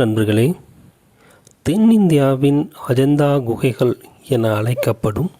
நண்பர்களே தென்னிந்தியாவின் அஜந்தா குகைகள் என அழைக்கப்படும்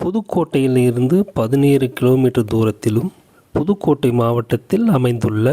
புதுக்கோட்டையிலிருந்து பதினேழு கிலோமீட்டர் தூரத்திலும் புதுக்கோட்டை மாவட்டத்தில் அமைந்துள்ள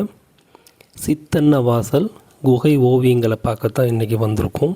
சித்தன்ன வாசல் குகை ஓவியங்களை பார்க்கத்தான் இன்றைக்கி வந்திருக்கோம்.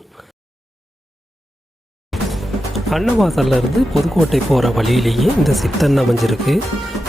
அன்னவாசல்ல இருந்து புதுக்கோட்டை போகிற வழியிலேயே இந்த சித்தன் அமைஞ்சிருக்கு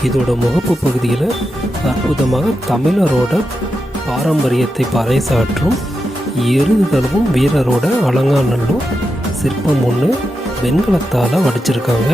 இதோட முகப்பு பகுதியில் அற்புதமாக தமிழரோட பாரம்பரியத்தை பறைசாற்றும் எருதுகளும் வீரரோட அலங்காநல்லும் சிற்பம் ஒன்று வெண்கலத்தால் வடிச்சிருக்காங்க.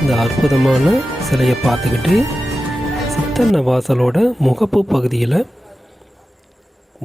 இந்த அற்புதமான சிலையை பார்த்துக்கிட்டு சித்தன்ன வாசலோட முகப்பு பகுதியில்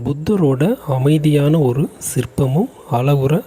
புத்தரோட அமைதியான ஒரு சிற்பமும் அழகுற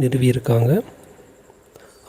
நிறுவியிருக்காங்க.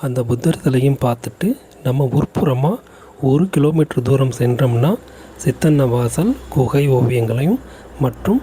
அந்த புத்தர் சிலையும் பார்த்துட்டு நம்ம உட்புறமாக ஒரு கிலோமீட்டர் தூரம் சென்றோம்னா சித்தன்ன வாசல் குகை ஓவியங்களையும் மற்றும்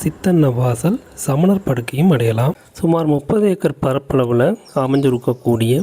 சித்தன்ன வாசல் சமணர் படுக்கையும் அடையலாம். சுமார் முப்பது ஏக்கர் பரப்பளவில் அமைஞ்சிருக்கக்கூடிய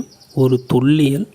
ஒரு தொல்லியல்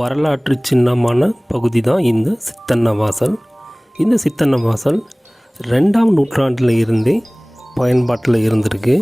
வரலாற்று சின்னமான பகுதி தான் இந்த சித்தன்ன வாசல் இந்த சித்தன்ன வாசல் ரெண்டாம் நூற்றாண்டில் இருந்தே பயன்பாட்டில் இருந்திருக்கு.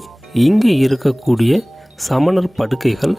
இங்கே இருக்கக்கூடிய சமணர் படுக்கைகள்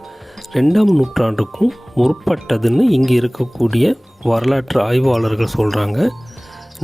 ரெண்டாம் நூற்றாண்டுக்கும் முற்பட்டதுன்னு இங்கே இருக்கக்கூடிய வரலாற்று ஆய்வாளர்கள் சொல்கிறாங்க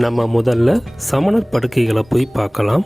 நம்ம முதல்ல சமணர் படுக்கைகளை போய் பார்க்கலாம்.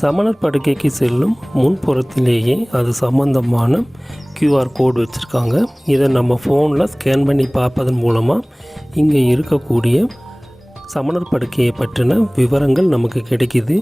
சமணர் படுக்கைக்கு செல்லும் முன்புறத்திலேயே அது சம்பந்தமான கியூஆர் கோடு வச்சுருக்காங்க. இதை நம்ம ஃபோனில் ஸ்கேன் பண்ணி பார்ப்பதன் மூலமாக இங்கே இருக்கக்கூடிய சமணர் படுக்கையை பற்றின விவரங்கள் நமக்கு கிடைக்கிது.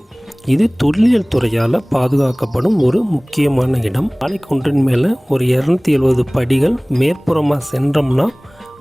இது தொல்லியல் துறையால் பாதுகாக்கப்படும் ஒரு முக்கியமான இடம். மலைக்குன்றின் மேலே ஒரு இரநூத்தி எழுபது படிகள் மேற்புறமாக சென்றோம்னா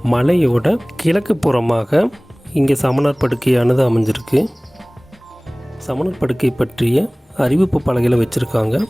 மலையோட கிழக்கு புறமாக இங்கே சமணர் படுக்கையானது அமைஞ்சிருக்கு. சமணர் படுக்கை பற்றிய அறிவிப்பு பலகையில் வச்சுருக்காங்க.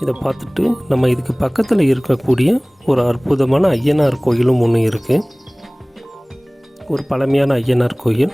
இதை பார்த்துட்டு நம்ம இதுக்கு பக்கத்தில் இருக்கக்கூடிய ஒரு அற்புதமான ஐயனார் கோயிலும் ஒன்று இருக்குது ஒரு பழமையான ஐயனார் கோயில்.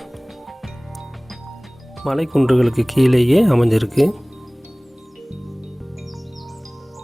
மலைக்குன்றுகளுக்கு கீழேயே அமைஞ்சிருக்கு.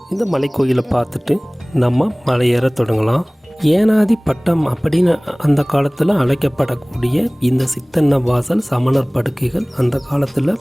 இந்த மலைக்கோயிலை பார்த்துட்டு நம்ம மலையேற தொடங்கலாம். ஏனாதி பட்டம் அப்படின்னு அந்த காலத்தில் அழைக்கப்படக்கூடிய இந்த சித்தன்ன வாசல் சமணர் படுக்கைகள் அந்த காலத்தில்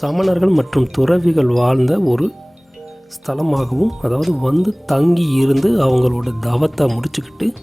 சமணர்கள் மற்றும் துறவிகள் வாழ்ந்த ஒரு ஸ்தலமாகவும் அதாவது வந்து தங்கி இருந்து அவங்களோட தவத்தை முடிச்சுக்கிட்டு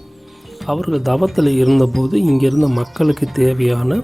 அவர்கள் தவத்தில் இருந்தபோது இங்கே இருந்த மக்களுக்கு தேவையான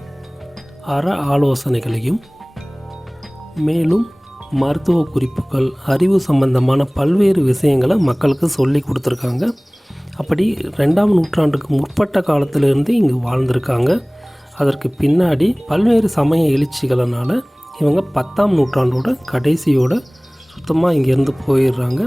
அற ஆலோசனைகளையும் மேலும் மருத்துவ குறிப்புகள் அறிவு சம்பந்தமான பல்வேறு விஷயங்களை மக்களுக்கு சொல்லி கொடுத்துருக்காங்க. அப்படி ரெண்டாம் நூற்றாண்டுக்கு முற்பட்ட காலத்திலிருந்து இங்கு வாழ்ந்திருக்காங்க. அதற்கு பின்னாடி பல்வேறு சமய எழுச்சிகளனால் இவங்க பத்தாம் நூற்றாண்டோட கடைசியோட சுத்தமாக இங்கேருந்து போயிடுறாங்க.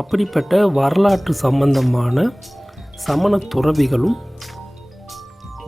அப்படிப்பட்ட வரலாற்று சம்பந்தமான சமண துறவிகளும்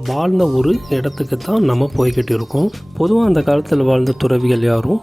வாழ்ந்த ஒரு இடத்துக்கு தான் நம்ம போய்கிட்டு இருக்கோம். பொதுவாக அந்த காலத்தில் வாழ்ந்த துறவிகள் யாரும்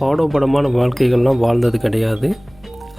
பாடோபடமான வாழ்க்கைகள்லாம் வாழ்ந்தது கிடையாது.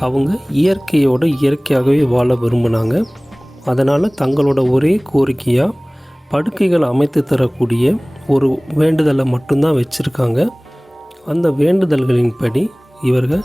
அவங்க இயற்கையோட இயற்கையாகவே வாழ விரும்பினாங்க. அதனால் தங்களோட ஒரே கோரிக்கையாக படுக்கைகள் அமைத்து தரக்கூடிய ஒரு வேண்டுதலை மட்டும்தான் வச்சுருக்காங்க. அந்த வேண்டுதல்களின்படி இவர்கள்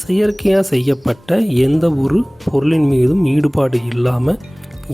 செயற்கையாக செய்யப்பட்ட எந்த ஒரு பொருளின் மீதும் ஈடுபாடு இல்லாமல்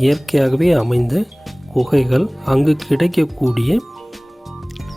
இயற்கையாகவே அமைந்த குகைகள் அங்கு கிடைக்கக்கூடிய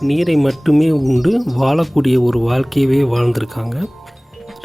நீரை மட்டுமே உண்டு வாழக்கூடிய ஒரு வாழ்க்கையவே வாழ்ந்திருக்காங்க.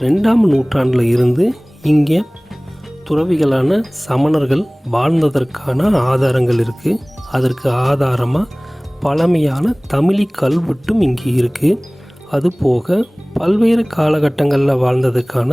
ரெண்டாம் நூற்றாண்டில் இருந்து இங்கே துறவிகளான சமணர்கள் வாழ்ந்ததற்கான ஆதாரங்கள் இருக்குது அதற்கு ஆதாரமாக பழமையான தமிழி கல்வெட்டும் இங்கே இருக்குது அதுபோக பல்வேறு காலகட்டங்களில் வாழ்ந்ததுக்கான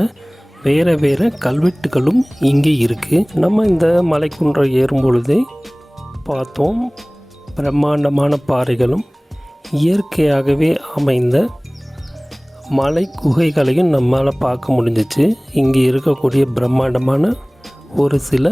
வேறு வேறு கல்வெட்டுகளும் இங்கே இருக்குது நம்ம இந்த மலைக்குன்றை ஏறும் பொழுதே பார்த்தோம். பிரம்மாண்டமான பாறைகளும் இயற்கையாகவே அமைந்த மலை குகைகளையும் நம்மளால் பார்க்க முடிஞ்சிச்சு. இங்கே இருக்கக்கூடிய பிரம்மாண்டமான ஒரு சில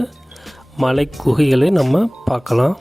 மலை குகைகளை நம்ம பார்க்கலாம்.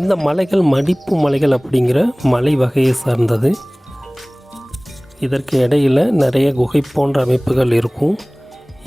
இந்த மலைகள் மடிப்பு மலைகள் அப்படிங்கிற மலை வகையை சார்ந்தது. இதற்கு இடையில் நிறைய குகை போன்ற அமைப்புகள் இருக்கும்.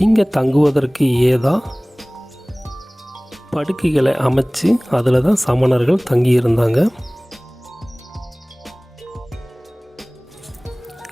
இங்கே தங்குவதற்கு ஏதா படுக்கைகளை அமைச்சு அதில் தான் சமணர்கள் தங்கியிருந்தாங்க.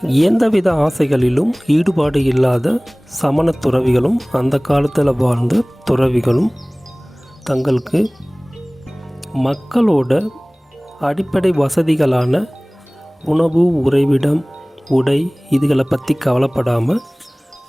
எந்தவித ஆசைகளிலும் ஈடுபாடு இல்லாத சமண துறவிகளும் அந்த காலத்தில் வாழ்ந்த துறவிகளும் தங்களுக்கு மக்களோட அடிப்படை வசதிகளான உணவு உறைவிடம் உடை இதுகளை பற்றி கவலைப்படாமல்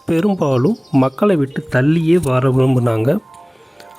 பெரும்பாலும் மக்களை விட்டு தள்ளியே வர விரும்பினாங்க.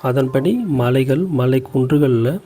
அதன்படி மலைகள் மலை குன்றுகளில்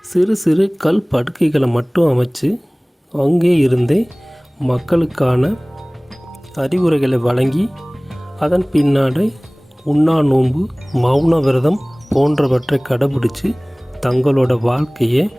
சிறு சிறு கல் படுக்கைகளை மட்டும் அமைச்சு அங்கே இருந்தே மக்களுக்கான அறிவுரைகளை வழங்கி அதன் பின்னாடி உண்ணா நோன்பு மௌன விரதம் போன்றவற்றை கடைபிடிச்சு தங்களோட வாழ்க்கையை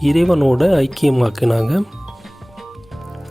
இறைவனோட ஐக்கியமாக்கினாங்க.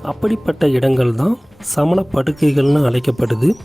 அப்படிப்பட்ட இடங்கள் தான் சமண படுக்கைகள்னு அழைக்கப்படுது.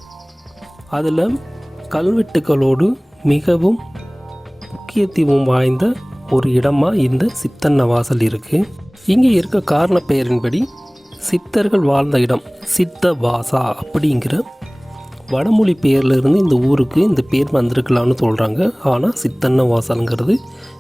அதில் கல்வெட்டுகளோடு மிகவும் முக்கியத்துவம் வாய்ந்த ஒரு இடமாக இந்த சித்தன்ன வாசல் இருக்குது இங்கே இருக்க காரண பெயரின்படி சித்தர்கள் வாழ்ந்த இடம் சித்த வாசா அப்படிங்கிற வடமொழி பேர்லேருந்து இந்த ஊருக்கு இந்த பேர் வந்திருக்கலாம்னு சொல்கிறாங்க ஆனால் சித்தன்ன வாசல்ங்கிறது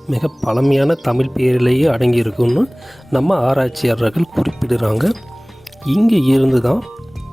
மிக பழமையான தமிழ் பேரிலேயே அடங்கியிருக்குன்னு நம்ம ஆராய்ச்சியாளர்கள் குறிப்பிடுறாங்க. இங்கே இருந்து தான்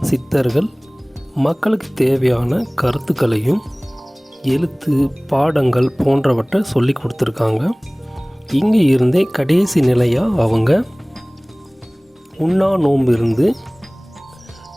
சித்தர்கள் மக்களுக்கு தேவையான கருத்துக்களையும் எழுத்து பாடங்கள் போன்றவற்றை சொல்லி கொடுத்துருக்காங்க. இங்கே இருந்தே கடைசி நிலையாக அவங்க உண்ணா நோன்பு இருந்து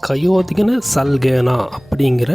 கயோதிகன சல்கேனா அப்படிங்கிற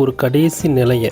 ஒரு கடைசி நிலையை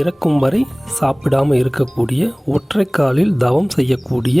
இறக்கும் வரை சாப்பிடாமல் இருக்கக்கூடிய ஒற்றைக்காலில் தவம் செய்யக்கூடிய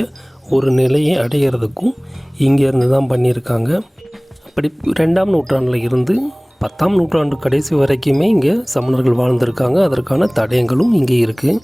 ஒரு நிலையை அடையிறதுக்கும் இங்கேருந்து தான் பண்ணியிருக்காங்க. அப்படி ரெண்டாம் நூற்றாண்டில் இருந்து பத்தாம் நூற்றாண்டு கடைசி வரைக்குமே இங்கே சமணர்கள் வாழ்ந்திருக்காங்க. அதற்கான தடயங்களும் இங்கே இருக்குது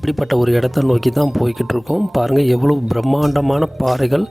அப்படிப்பட்ட ஒரு இடத்த நோக்கி தான் போய்கிட்டு இருக்கோம் பாருங்கள் எவ்வளோ பிரம்மாண்டமான பாறைகள்.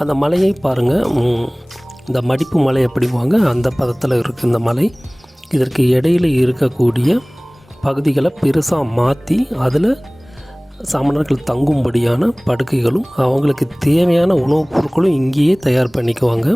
அந்த மலையை பாருங்கள் இந்த மடிப்பு மலை எப்படிவாங்க அந்த பதத்தில் இருக்குது இந்த மலை. இதற்கு இடையில இருக்கக்கூடிய பகுதிகளை பெருசாக மாற்றி அதில் சமணர்கள் தங்கும்படியான படுக்கைகளும் அவங்களுக்கு தேவையான உணவுப் பொருட்களும் இங்கேயே தயார் பண்ணிக்குவாங்க.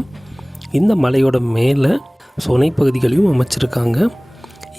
இந்த மலையோட மேலே சுனை பகுதிகளையும் அமைச்சிருக்காங்க.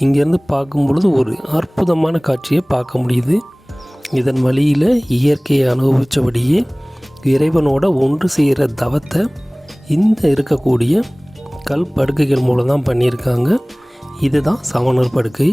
இங்கேருந்து பார்க்கும் பொழுது ஒரு அற்புதமான காட்சியை பார்க்க முடியுது. இதன் வழியில் இயற்கையை அனுபவித்தபடியே இறைவனோட ஒன்று செய்கிற தவத்தை இந்த இருக்கக்கூடிய கல் படுக்கைகள் மூலம் தான் பண்ணியிருக்காங்க. இதுதான் சமணர் படுக்கை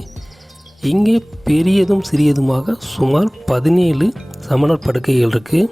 இங்கே பெரியதும் சிறியதுமாக சுமார் பதினேழு சமணர் படுக்கைகள் இருக்குது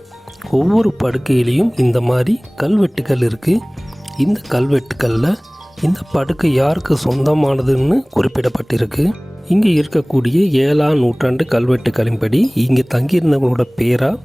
ஒவ்வொரு படுக்கையிலையும் இந்த மாதிரி கல்வெட்டுகள் இருக்குது இந்த கல்வெட்டுக்களில் இந்த படுக்கை யாருக்கு சொந்தமானதுன்னு குறிப்பிடப்பட்டிருக்கு. இங்கே இருக்கக்கூடிய ஏழாம் நூற்றாண்டு கல்வெட்டுகளின்படி இங்கே தங்கியிருந்தவங்களோட பேரா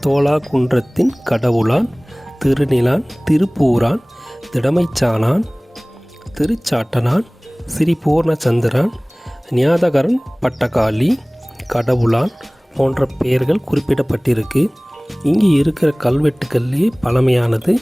தோலா குன்றத்தின் கடவுளான் திருநிலான் திருப்பூரான் திடமைச்சானான் திருச்சாட்டனான் சிறிபூர்ணச்சந்திரான் பூர்ணச்சந்திரன் ஞாதகரன் பட்டகாளி கடவுளான் போன்ற பெயர்கள் குறிப்பிடப்பட்டிருக்கு. இங்கே இருக்கிற கல்வெட்டுக்கள்லேயே பழமையானது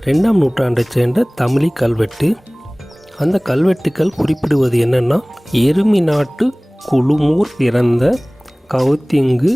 ரெண்டாம் நூற்றாண்டைச் சேர்ந்த தமிழி கல்வெட்டு. அந்த கல்வெட்டுக்கள் குறிப்பிடுவது என்னென்னா எருமி நாட்டு குழுமூர் பிறந்த கவுத்திங்கு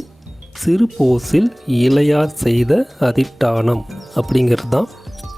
சிறுபோசில் இளையார் செய்த அதிட்டானம் அப்படிங்கிறது தான்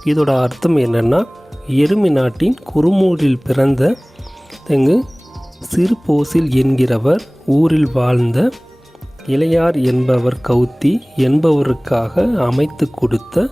இதோட அர்த்தம் என்னென்னா எருமி நாட்டின் குறுமூரில் பிறந்த தெங்கு சிறுபோசில் என்கிறவர் ஊரில் வாழ்ந்த இளையார் என்பவர் கவுத்தி என்பவருக்காக அமைத்து கொடுத்த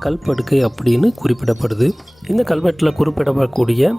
கல்படுக்கை அப்படின்னு குறிப்பிடப்படுது. இந்த கல்வெட்டில் குறிப்பிடப்படக்கூடிய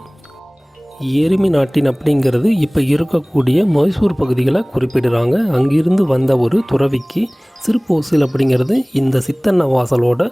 எருமி நாட்டின் அப்படிங்கிறது இப்போ இருக்கக்கூடிய மைசூர் பகுதிகளை குறிப்பிடுறாங்க. அங்கிருந்து வந்த ஒரு துறவிக்கு சிறுபோசில் அப்படிங்கிறது இந்த சித்தன்ன வாசலோட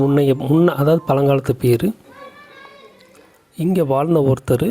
முன்னைய முன்ன அதாவது பழங்காலத்து பேர். இங்கே வாழ்ந்த ஒருத்தர்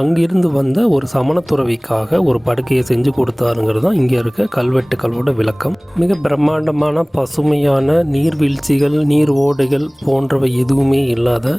அங்கிருந்து வந்த ஒரு சமணத்துறவிக்காக ஒரு படுக்கையை செஞ்சு கொடுத்தாருங்கிறது தான் இங்கே இருக்க கல்வெட்டுகளோட விளக்கம். மிக பிரம்மாண்டமான பசுமையான நீர்வீழ்ச்சிகள் நீர் ஓடைகள் போன்றவை எதுவுமே இல்லாத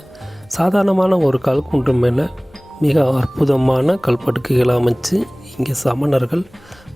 சாதாரணமான ஒரு கல்குன்று மேலே மிக அற்புதமான கல்படுக்கைகளை அமைச்சு இங்கே சமணர்கள்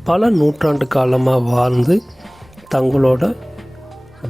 பல நூற்றாண்டு காலமாக வாழ்ந்து தங்களோட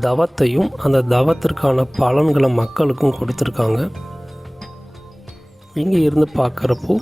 தவத்தையும் அந்த தவத்திற்கான பலன்களை மக்களுக்கும் கொடுத்துருக்காங்க. இங்கே இருந்து பார்க்குறப்போ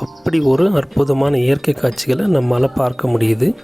அப்படி ஒரு அற்புதமான இயற்கை காட்சிகளை நம்மால் பார்க்க முடியுது.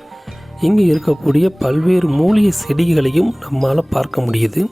இங்கே இருக்கக்கூடிய பல்வேறு மூலிகை செடிகளையும் நம்மால் பார்க்க முடியுது.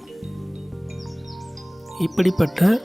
இப்படிப்பட்ட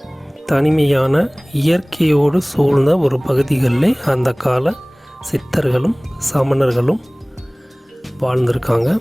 தனிமையான இயற்கையோடு சூழ்ந்த ஒரு பகுதிகளில் அந்த கால சித்தர்களும் சமணர்களும் வாழ்ந்திருக்காங்க.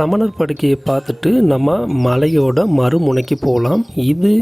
சமணர் படுக்கையை பார்த்துட்டு நம்ம மலையோட மறுமுனைக்கு போகலாம். இது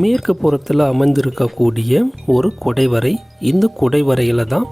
மேற்கு புறத்தில் அமைந்திருக்கக்கூடிய ஒரு குடைவரை. இந்த குடைவரையில் தான்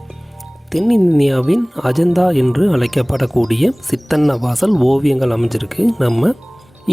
தென்னிந்தியாவின் அஜந்தா என்று அழைக்கப்படக்கூடிய சித்தன்ன வாசல் ஓவியங்கள் அமைஞ்சிருக்கு. நம்ம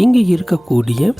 இங்கே இருக்கக்கூடிய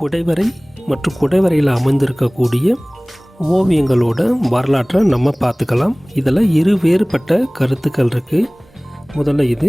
குடைவரை மற்றும் குடைவரையில் அமைந்திருக்கக்கூடிய ஓவியங்களோட வரலாற்றை நம்ம பார்த்துக்கலாம். இதில் இரு வேறுபட்ட கருத்துக்கள் இருக்குது முதல்ல இது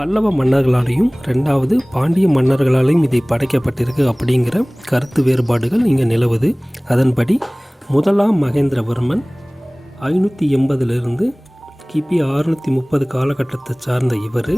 பல்லவ மன்னர்களாலையும் ரெண்டாவது பாண்டிய மன்னர்களாலையும் இதை படைக்கப்பட்டிருக்கு அப்படிங்கிற கருத்து வேறுபாடுகள் இங்கே நிலவுது. அதன்படி முதலாம் மகேந்திரவர்மன் ஐநூற்றி எண்பதுலேருந்து கிபி அறுநூற்றி முப்பது காலகட்டத்தை சார்ந்த இவர்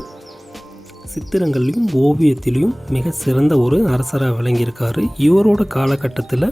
சித்திரங்கள்லையும் ஓவியத்திலையும் மிக சிறந்த ஒரு அரசராக விளங்கியிருக்காரு. இவரோட காலகட்டத்தில்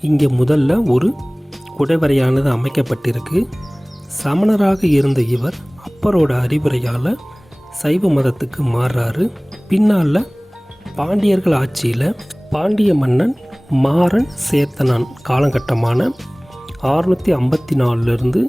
இங்கே முதல்ல ஒரு குடைவரையானது அமைக்கப்பட்டிருக்கு. சமணராக இருந்த இவர் அப்பரோட அறிவுரையால் சைவ மதத்துக்கு மாறுறாரு பின்னால் பாண்டியர்கள் ஆட்சியில் பாண்டிய மன்னன் மாறன் சேர்த்தனான் காலகட்டமான ஆறுநூற்றி ஐம்பத்தி நாலுலேருந்து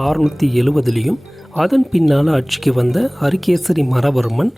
ஆறுநூற்றி எழுவதுலேயும் அதன் பின்னால் ஆட்சிக்கு வந்த அரிகேசரி மரவர்மன்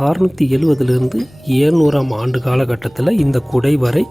ஆறுநூற்றி எழுவதுலேருந்து ஏழ்நூறாம் ஆண்டு காலகட்டத்தில் இந்த குடைவரை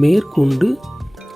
மேற்கொண்டு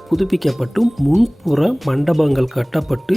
புதுப்பிக்கப்பட்டு முன்புற மண்டபங்கள் கட்டப்பட்டு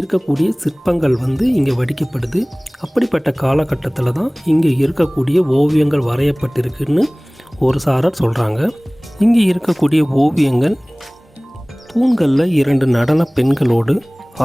இருக்கக்கூடிய சிற்பங்கள் வந்து இங்கே வடிக்கப்படுது. அப்படிப்பட்ட காலகட்டத்தில் தான் இங்கே இருக்கக்கூடிய ஓவியங்கள் வரையப்பட்டிருக்குன்னு ஒரு சாரர் சொல்கிறாங்க இங்கே இருக்கக்கூடிய ஓவியங்கள் தூண்களில் இரண்டு நடன பெண்களோடு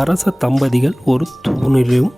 அரச தம்பதிகள் ஒரு தூணிலும்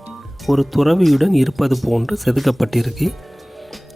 ஒரு துறவியுடன் இருப்பது போன்று செதுக்கப்பட்டிருக்கு.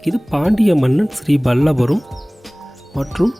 இது பாண்டிய மன்னன் ஸ்ரீ பல்லவரும் மற்றும்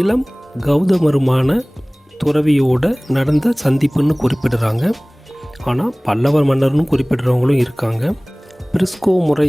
இளம் கௌதமருமான துறவியோட நடந்த சந்திப்புன்னு குறிப்பிடுறாங்க. ஆனால் பல்லவர் மன்னர்னு குறிப்பிடுறவங்களும் இருக்காங்க. பிரிஸ்கோ முறை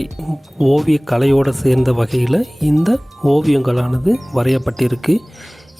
ஓவிய கலையோடு சேர்ந்த வகையில் இந்த ஓவியங்களானது வரையப்பட்டிருக்கு.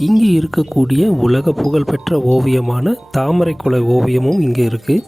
இங்கே இருக்கக்கூடிய உலக புகழ்பெற்ற ஓவியமான தாமரை குலை ஓவியமும் இங்கே இருக்குது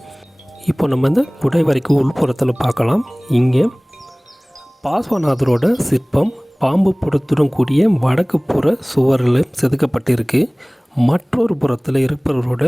இப்போ நம்ம இந்த குடைவரைக்கு உள்புறத்தில் பார்க்கலாம். இங்கே பாஸ்வநாதரோட சிற்பம் பாம்பு புறத்துடன் கூடிய வடக்கு புற சுவரில் செதுக்கப்பட்டிருக்கு. மற்றொரு புறத்தில் இருப்பவரோட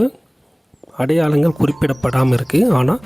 அடையாளங்கள் குறிப்பிடப்படாமல் இருக்குது ஆனால்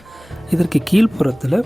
இதற்கு கீழ்ப்புறத்தில்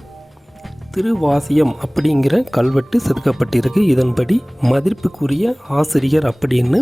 திருவாசியம் அப்படிங்கிற கல்வெட்டு செதுக்கப்பட்டிருக்கு. இதன்படி மதிப்புக்குரிய ஆசிரியர் அப்படின்னு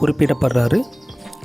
குறிப்பிடப்படுறாரு.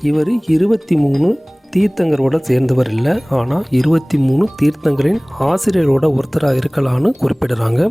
இவர் இருபத்தி மூணு தீர்த்தங்கரோட சேர்ந்தவர் இல்லை. ஆனால் இருபத்தி மூணு தீர்த்தங்கரின் ஆசிரியரோட ஒருத்தராக இருக்கலான்னு குறிப்பிடுறாங்க.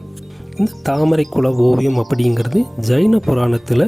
இந்த தாமரை குல ஓவியம் அப்படிங்கிறது ஜைன புராணத்தில்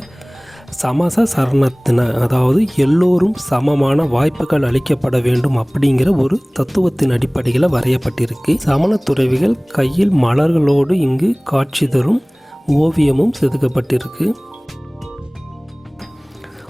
சமச சரணத்தின அதாவது எல்லோரும் சமமான வாய்ப்புகள் அளிக்கப்பட வேண்டும் அப்படிங்கிற ஒரு தத்துவத்தின் அடிப்படையில் வரையப்பட்டிருக்கு. சமண துறவிகள் கையில் மலர்களோடு இங்கு காட்சி தரும் ஓவியமும் செதுக்கப்பட்டிருக்கு.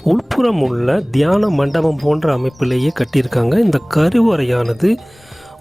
உள்புறம் உள்ள தியான மண்டபம் போன்ற அமைப்பிலேயே கட்டியிருக்காங்க. இந்த கருவறையானது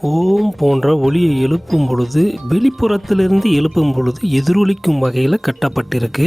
ஓம் போன்ற ஒளியை எழுப்பும் பொழுது வெளிப்புறத்திலிருந்து எழுப்பும் பொழுது எதிரொலிக்கும் வகையில் கட்டப்பட்டிருக்கு.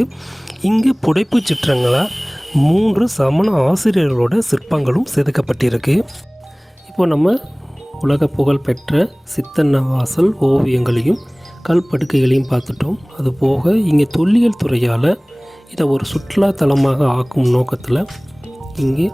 இங்கு புடைப்பு சிற்றங்களாக மூன்று சமண ஆசிரியர்களோட சிற்பங்களும் செதுக்கப்பட்டிருக்கு. இப்போ நம்ம உலக புகழ் பெற்ற சித்தன்ன வாசல் ஓவியங்களையும் கல்படுக்கைகளையும் பார்த்துட்டோம். அது போக இங்கே தொல்லியல் துறையால் இதை ஒரு சுற்றுலா தலமாக ஆக்கும் நோக்கத்தில் இங்கே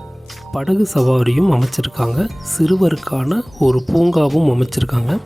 படகு சவாரியும் அமைச்சிருக்காங்க. சிறுவருக்கான ஒரு பூங்காவும் அமைச்சிருக்காங்க.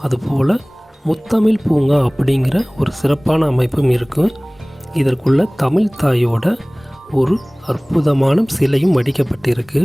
அதுபோல் முத்தமிழ் பூங்கா அப்படிங்கிற ஒரு சிறப்பான அமைப்பும் இருக்குது இதற்குள்ள தமிழ் தாயோட ஒரு அற்புதமான சிலையும் வடிக்கப்பட்டிருக்கு.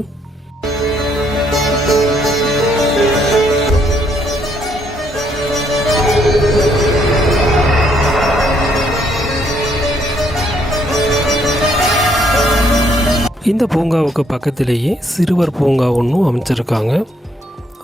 இந்த பூங்காவுக்கு பக்கத்திலேயே சிறுவர் பூங்கா ஒன்றும் அமைச்சிருக்காங்க.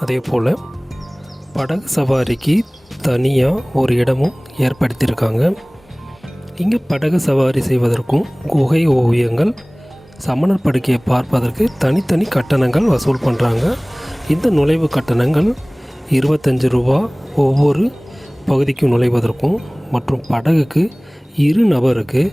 அதே போல் படகு சவாரிக்கு தனியாக ஒரு இடமும் ஏற்படுத்தியிருக்காங்க. இங்கே படகு சவாரி செய்வதற்கும் குகை ஓவியங்கள் சமணர் படுக்கையை பார்ப்பதற்கு தனித்தனி கட்டணங்கள் வசூல் பண்ணுறாங்க இந்த நுழைவு கட்டணங்கள் இருபத்தஞ்சு ரூபா ஒவ்வொரு பகுதிக்கும் நுழைவதற்கும் மற்றும் படகுக்கு இரு நபருக்கு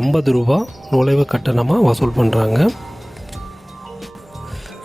ஐம்பது ரூபா நுழைவு கட்டணமாக வசூல் பண்ணுறாங்க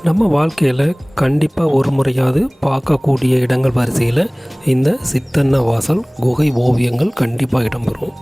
நம்ம வாழ்க்கையில் கண்டிப்பாக ஒரு முறையாவது பார்க்கக்கூடிய இடங்கள் வரிசையில் இந்த சித்தன்ன வாசல் குகை ஓவியங்கள் கண்டிப்பாக இடம்பெறும்.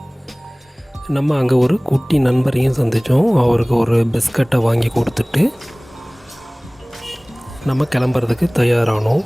நம்ம அங்கே ஒரு குட்டி நண்பரையும் சந்தித்தோம் அவருக்கு ஒரு பிஸ்கட்டை வாங்கி கொடுத்துட்டு நம்ம கிளம்புறதுக்கு தயாரானோம்.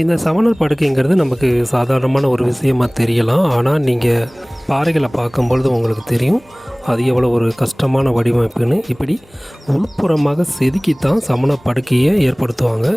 இந்த சமணர் படுக்கைங்கிறது நமக்கு சாதாரணமான ஒரு விஷயமா தெரியலாம். ஆனால் நீங்கள் பாறைகளை பார்க்கும்பொழுது உங்களுக்கு தெரியும் அது எவ்வளோ ஒரு கஷ்டமான வடிவமைப்புன்னு. இப்படி உள்புறமாக செதுக்கித்தான் சமண படுக்கையை ஏற்படுத்துவாங்க.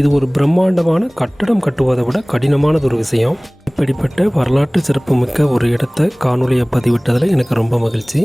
இது ஒரு பிரம்மாண்டமான கட்டடம் கட்டுவதை விட கடினமானது ஒரு விஷயம். இப்படிப்பட்ட வரலாற்று சிறப்புமிக்க ஒரு இடத்தை காணொலியை பதிவிட்டதில் எனக்கு ரொம்ப மகிழ்ச்சி.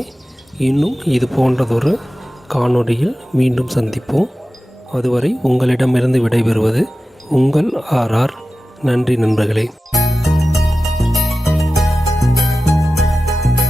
இன்னும் இது போன்றதொரு காணொளியில் மீண்டும் சந்திப்போம். அதுவரை உங்களிடமிருந்து விடைபெறுவது உங்கள் ஆர்ஆர் நன்றி நண்பர்களே.